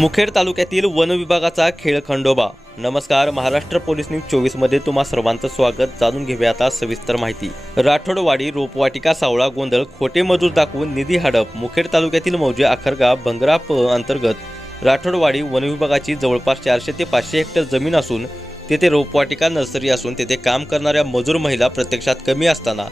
मुखेड तालुक्यातील वन विभागाचा खेळ खंडोबा. नमस्कार महाराष्ट्र पोलीस न्यूज चोवीसमध्ये तुम्हा सर्वांचं स्वागत. जाणून घेऊया आता सविस्तर माहिती. राठोडवाडी रोपवाटिका सावळा गोंधळ खोटे मजूर दाखवून निधी हडप. मुखेड तालुक्यातील मौजे आखरगा भंगरा प अंतर्गत राठोडवाडी वन विभागाची जवळपास चारशे ते पाचशे हेक्टर जमीन असून तेथे रोपवाटिका नर्सरी असून तेथे काम करणाऱ्या मजूर महिला प्रत्यक्षात कमी असताना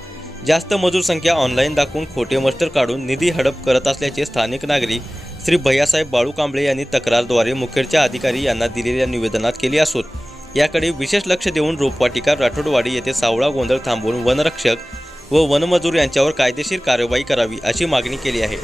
जास्त मजूर संख्या ऑनलाईन दाखवून खोटे मस्टर काढून निधी हडप करत असल्याचे स्थानिक नागरिक श्री भैयासाहेब बाळू कांबळे यांनी तक्रारद्वारे मुखेडच्या अधिकारी यांना दिलेल्या निवेदनात केली असून याकडे विशेष लक्ष देऊन रोपवाटिका राठोडवाडी येथे सावळा गोंधळ थांबवून वनरक्षक व वनमजूर यांच्यावर कायदेशीर कार्यवाही करावी अशी मागणी केली आहे.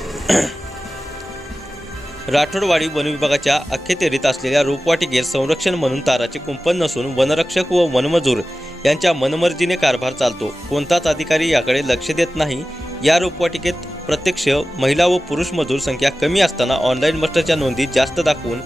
राठोडवाडी वनविभागाच्या अखेतेरीत असलेल्या रोपवाटिकेत संरक्षण म्हणून ताराचे कुंपण नसून वनरक्षक व वनमजूर यांच्या मनमर्जीने कारभार चालतो. कोणताच अधिकारी याकडे लक्ष देत नाही. या रोपवाटिकेत प्रत्यक्ष महिला व पुरुष मजूर संख्या कमी असताना ऑनलाईन मस्टरच्या नोंदी जास्त दाखवून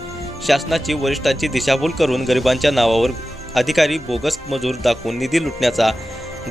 शासनाची वरिष्ठांची दिशाभूल करून गरिबांच्या नावावर अधिकारी बोगस मजूर दाखवून निधी लुटण्याचा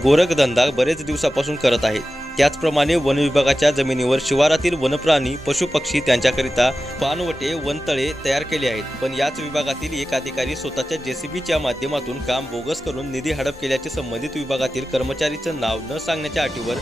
गोरखधंदा बरेच दिवसापासून करत आहे. त्याचप्रमाणे वन विभागाच्या जमिनीवर शिवारातील वनप्राणी पशुपक्षी त्यांच्याकरिता पानवटे वनतळे तयार केले आहेत. पण याच विभागातील एक अधिकारी स्वतःच्या जेसीबीच्या माध्यमातून काम बोगस करून निधी हडप केल्याचे संबंधित विभागातील कर्मचारीचं नाव न सांगण्याच्या अटीवर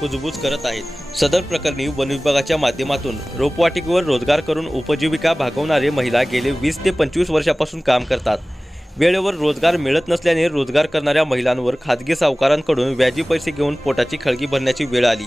कुजबूज करत आहेत. सदर प्रकरणी वन विभागाच्या माध्यमातून रोपवाटिकेवर रोजगार करून उपजीविका भागवणारे महिला गेले वीस ते पंचवीस वर्षापासून काम करतात. वेळेवर रोजगार मिळत नसल्याने रोजगार करणाऱ्या महिलांवर खाजगी सावकारांकडून व्याजी पैसे घेऊन पोटाची खळगी भरण्याची वेळ आली.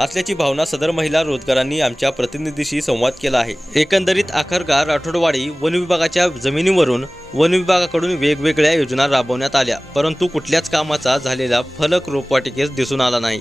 असल्याची भावना सदर महिला रोजगारांनी आमच्या प्रतिनिधीशी संवाद केला आहे. एकंदरीत आखरकार राठोडवाडी वन विभागाच्या जमिनीवरून वन विभागाकडून वेगवेगळ्या योजना राबवण्यात आल्या परंतु कुठल्याच कामाचा झालेला फलक रोपवाटिकेस दिसून आला नाही.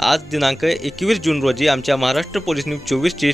आज दिनांक एकवीस जून रोजी आमच्या महाराष्ट्र पोलीस न्यूज चोवीसची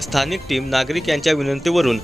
स्थानिक टीम नागरिक यांच्या विनंतीवरून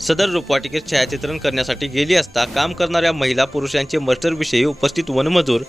सदर रोपवाटिकेत छायाचित्रण करण्यासाठी गेली असता काम करणाऱ्या महिला पुरुषांचे मस्टरविषयी उपस्थित वनमजूर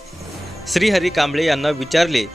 श्रीहरी कांबळे यांना विचारले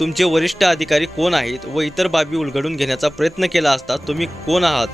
तुमचे वरिष्ठ अधिकारी कोण आहेत व इतर बाबी उलगडून घेण्याचा प्रयत्न केला असता तुम्ही कोण आहात?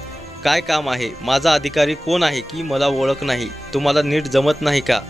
काय काम आहे? माझा अधिकारी कोण आहे की मला ओळख नाही? तुम्हाला नीट जमत नाही का?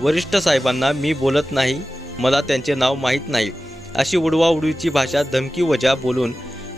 वरिष्ठ साहेबांना मी बोलत नाही मला त्यांचे नाव माहीत नाही. अशी उडवाउडवीची भाषा धमकी वजा बोलून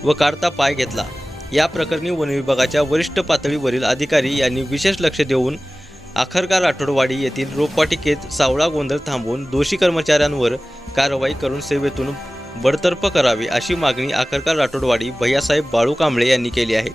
व काढता पाय घेतला. या प्रकरणी वन विभागाच्या वरिष्ठ पातळीवरील अधिकारी यांनी विशेष लक्ष देऊन आखरकार आठवडवाडी येथील रोपवाटिकेत सावळा गोंधळ थांबवून दोषी कर्मचाऱ्यांवर कारवाई करून सेवेतून बडतर्फ करावी अशी मागणी आखरकार राठोडवाडी भैयासाहेब बाळू कांबळे यांनी केली आहे.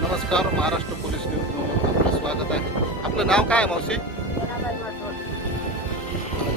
नमस्कार महाराष्ट्र पोलीस न्यूज आपलं स्वागत आहे. आपलं नाव काय आहे मावशी?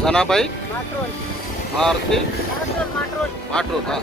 जनाबाई मारुती माटरोल हा.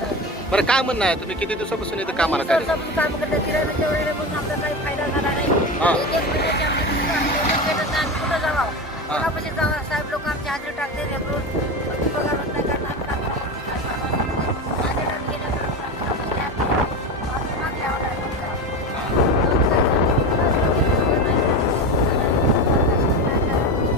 बरं काय म्हणणं आहे? तुम्ही किती दिवसापासून इथं कामाला काय काम करतात किराणा तेवढे पण आपला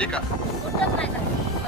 झाली का कुठंच नाही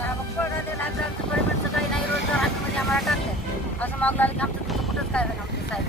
आमचं सकाळी नाही रोज जर आम्ही म्हणजे आम्हाला टाकलं. असं मागलं आलं की आमचं कुठंच काय झालं आमचे साहेब.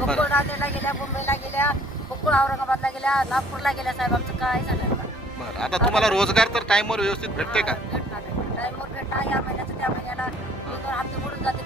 बरं. आलेला गेल्या मुंबईला गेल्या औरंगाबादला गेल्या नागपूरला गेल्या साहेब आमचं काय झालं. बरं आता तुम्हाला रोजगार तर टाईमवर व्यवस्थित भेटते का भेटणार नाही. टाईमवर भेटणार या महिन्याचं त्या महिन्याला दोन दोन हप्ते मोडून जाते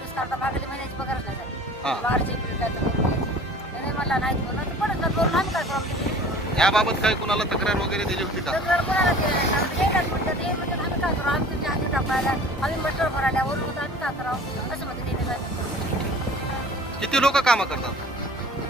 महिन्याची पगारच नाही साहेब. हा. मार्च एप्रिल काय तर दोन महिन्याची. त्याने म्हणला नाही म्हणलं तर पडत नाही. करून आम्ही काय करू आमची याबाबत काही कुणाला तक्रार वगैरे दिली होती का? तक्रार कोणाला दिली नाही. कारण येतात म्हणतात, हे म्हणतात, आम्ही काय करू? आम्ही तुमच्या हाती टाकायला आम्ही मस्टर भरायला वरून आम्ही काय करावं? असं साहेब किती लोक कामं करतात?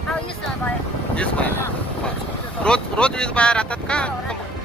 हा बाहेर बाया. बरं. रोज रोज वीस बाया राहतात का?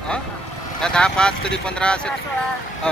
हा का दहा पाच कधी पंधरा असे? सोळा.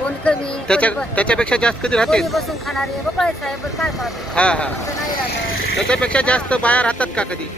कोणी कमी त्याच्या त्याच्यापेक्षा जास्त कधी राहते? कोणी बसून खाणारे बघाय साहेब बरं काय खाते हा हा. असं नाही राहत त्याच्यापेक्षा जास्त बाया राहतात का कधी.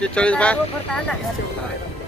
ती चाळीस बाया?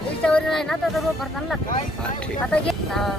याच्यावर नाही ना तर आता हा.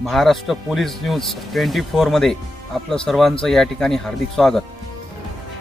महाराष्ट्र पोलीस न्यूज ट्वेंटी फोरमध्ये आपलं सर्वांचं या ठिकाणी हार्दिक स्वागत.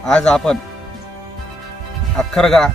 आज आपण अख्खरगा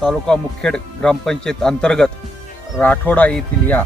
तालुका मुखेड ग्रामपंचायत अंतर्गत राठोडा येथील या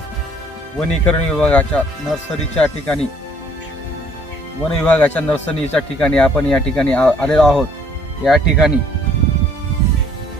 वनीकरण विभागाच्या नर्सरीच्या ठिकाणी वन विभागाच्या नर्सरीच्या ठिकाणी आपण या ठिकाणी आ- आलेलो आहोत. या ठिकाणी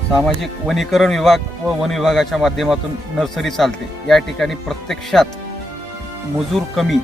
सामाजिक वनीकरण विभाग व वन विभागाच्या माध्यमातून नर्सरी चालते. या ठिकाणी प्रत्यक्षात मजूर कमी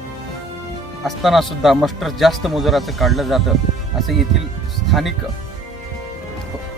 असताना सुद्धा मस्टर जास्त मजुराचं काढलं जातं. असं येथील स्थानिक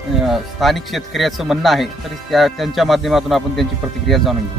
स्थानिक शेतकऱ्याचं म्हणणं आहे तरी त्या त्यांच्या माध्यमातून आपण त्यांची प्रतिक्रिया जाणून घेऊ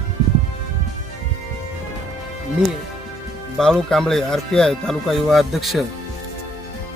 मी Balu Kamble R P I तालुका युवा अध्यक्ष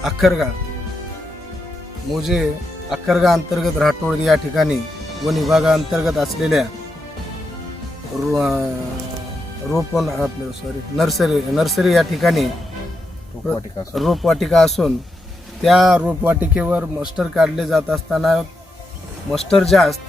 अक्करगा मोजे अक्करगा अंतर्गत राठोड या ठिकाणी वन विभागाअंतर्गत असलेल्या रो रोपण आपलं सॉरी नर्सरी नर्सरी या ठिकाणी. रोपवाटिका असून त्या रोपवाटिकेवर मस्टर काढले जात असताना मस्टर जास्त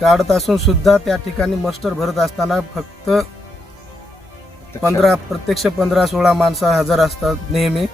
काढत असून सुद्धा त्या ठिकाणी मस्टर भरत असताना फक्त पंधरा प्रत्यक्ष पंधरा सोळा माणसं हजर असतात नेहमी.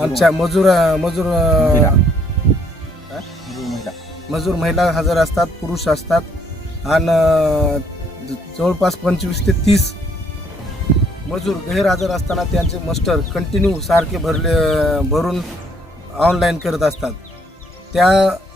आमच्या मजूर मजूर मजूर महिला. हजर असतात पुरुष असतात. आणि जवळपास पंचवीस ते तीस मजूर गैरहजर असताना त्यांचे मस्टर कंटिन्यू सारखे भरले भरून ऑनलाईन करत असतात. त्या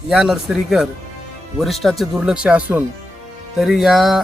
या नर्सरीकर वरिष्ठाचे दुर्लक्ष असून तरी या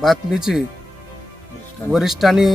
बातमीची वरिष्ठांनी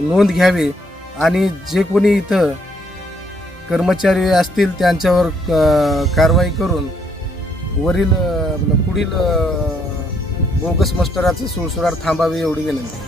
नोंद घ्यावी आणि जे कोणी इथं कर्मचारी असतील त्यांच्यावर कारवाई करून वरील पुढील बोगस मस्टराचं सुळसुरार थांबावे एवढी विनंती.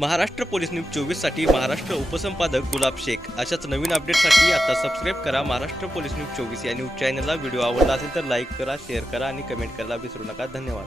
महाराष्ट्र पोलीस न्यूज चोवीससाठी महाराष्ट्र उपसंपादक गुलाब शेख. अशाच नवीन अपडेटसाठी आता सबस्क्राईब करा महाराष्ट्र पोलीस न्यूज चोवीस या न्यूज चॅनलला व्हिडिओ आवडला असेल तर लाईक करा शेअर करा आणि कमेंट करायला विसरू नका. धन्यवाद.